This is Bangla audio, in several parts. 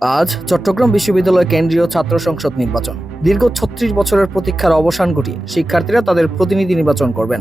আজ চট্টগ্রাম বিশ্ববিদ্যালয় কেন্দ্রীয় ছাত্র সংসদ নির্বাচন। দীর্ঘ ছত্রিশ বছরের প্রতীক্ষার অবসান ঘটিয়ে শিক্ষার্থীরা তাদের প্রতিনিধি নির্বাচন করবেন।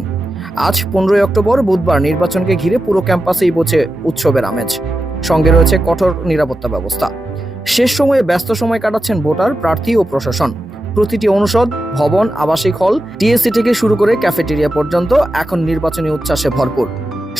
আজ পনেরোই অক্টোবর বুধবার নির্বাচনকে ঘিরে পুরো ক্যাম্পাসেই বোঝে উৎসবের আমেজ। সঙ্গে রয়েছে কঠোর নিরাপত্তা ব্যবস্থা। শেষ সময়ে ব্যস্ত সময় কাটাচ্ছেন ভোটার, প্রার্থী ও প্রশাসন। প্রতিটি অনুষদ, ভবন, আবাসিক হল, টিএসসি থেকে শুরু করে ক্যাফেটেরিয়া পর্যন্ত এখন নির্বাচনী উচ্ছ্বাসে ভরপুর।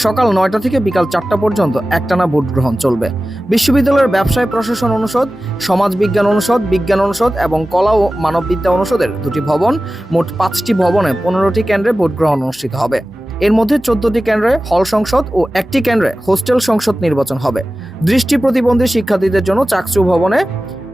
সকাল নয়টা থেকে বিকাল চারটা পর্যন্ত একটানা ভোট গ্রহণ চলবে। বিশ্ববিদ্যালয়ের ব্যবসায় প্রশাসন অনুষদ সমাজ বিজ্ঞান অনুষদ বিজ্ঞান অনুষদ এবং কলা ও মানববিদ্যা অনুষদের দুটি ভবন, মোট পাঁচটি ভবনে পনেরোটি কেন্দ্রে ভোট গ্রহণ অনুষ্ঠিত হবে। এর মধ্যে চোদ্দটি কেন্দ্রে হল সংসদ ও একটি কেন্দ্রে হোস্টেল সংসদ নির্বাচন হবে। দৃষ্টি প্রতিবন্ধী শিক্ষার্থীদের জন্য চাকচু ভবনে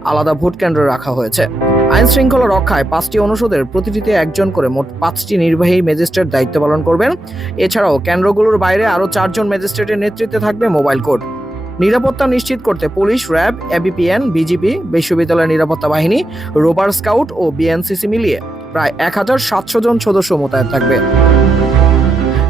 আলাদা ভোট কেন্দ্র রাখা হয়েছে। আইন শৃঙ্খলা রক্ষায় পাঁচটি অনুষদের প্রতিটিতে একজন করে মোট পাঁচটি নির্বাহী ম্যাজিস্ট্রেট দায়িত্ব পালন করবেন। এছাড়াও কেন্দ্রগুলোর বাইরে আরও চারজন ম্যাজিস্ট্রেটের নেতৃত্বে থাকবে মোবাইল কোর্ট। নিরাপত্তা নিশ্চিত করতে পুলিশ, র্যাব এবিপিএন বিজিবি বিশ্ববিদ্যালয়ের নিরাপত্তা বাহিনী রোবার স্কাউট ও বিএনসিসি মিলিয়ে প্রায় এক হাজার সাতশো জন সদস্য মোতায়েন থাকবে।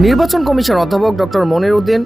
নির্বাচন কমিশন অধ্যাপক ডক্টর মনির উদ্দিন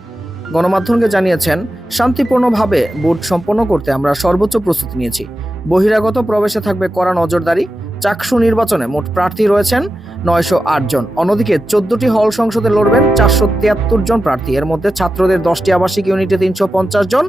গণমাধ্যমকে জানিয়েছেন, শান্তিপূর্ণভাবে ভোট সম্পন্ন করতে আমরা সর্বোচ্চ প্রস্তুতি নিয়েছি। বহিরাগত প্রবেশে থাকবে কড়া নজরদারি। চাকসু নির্বাচনে মোট প্রার্থী রয়েছেন নয়শো আট জন। অন্যদিকে চোদ্দটি হল সংসদে লড়বেন চারশো তিয়াত্তর জন প্রার্থী। এর মধ্যে ছাত্রদের দশটি আবাসিক ইউনিটে তিনশো পঞ্চাশ জন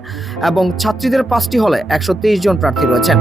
এবং ছাত্রীদের পাঁচটি হলে একশো তেইশ জন প্রার্থী রয়েছেন।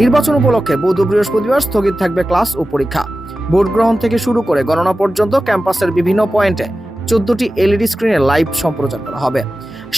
নির্বাচন উপলক্ষে বুধ বৃহস্পতিবার স্থগিত থাকবে ক্লাস ও পরীক্ষা। ভোট গ্রহণ থেকে শুরু করে গণনা পর্যন্ত ক্যাম্পাসের বিভিন্ন পয়েন্টে চোদ্দটি এলইডি স্ক্রিনে লাইভ সম্প্রচার করা হবে।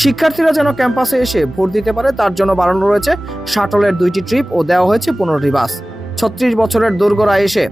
শিক্ষার্থীরা যেন ক্যাম্পাসে এসে ভোট দিতে পারে, তার জন্য বাড়ানো রয়েছে শাটলের দুইটি ট্রিপ ও দেওয়া হয়েছে পনেরোটি বাস। ছত্রিশ বছরের দোরগোড়ায় এসে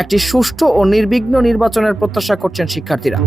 একটি সুষ্ঠু ও নির্বিঘ্ন নির্বাচনের প্রত্যাশা করছেন শিক্ষার্থীরা।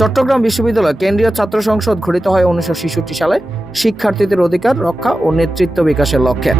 চট্টগ্রাম বিশ্ববিদ্যালয় কেন্দ্রীয় ছাত্র সংসদ গঠিত হয় উনিশশো সালে, শিক্ষার্থীদের অধিকার, রক্ষা ও নেতৃত্ব বিকাশের লক্ষ্যে।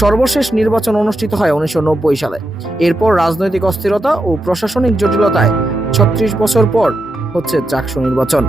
সর্বশেষ নির্বাচন অনুষ্ঠিত হয় উনিশশো নব্বই সালে। এরপর রাজনৈতিক অস্থিরতা ও প্রশাসনিক জটিলতায় ছত্রিশ বছর পর হচ্ছে চাকসু নির্বাচন।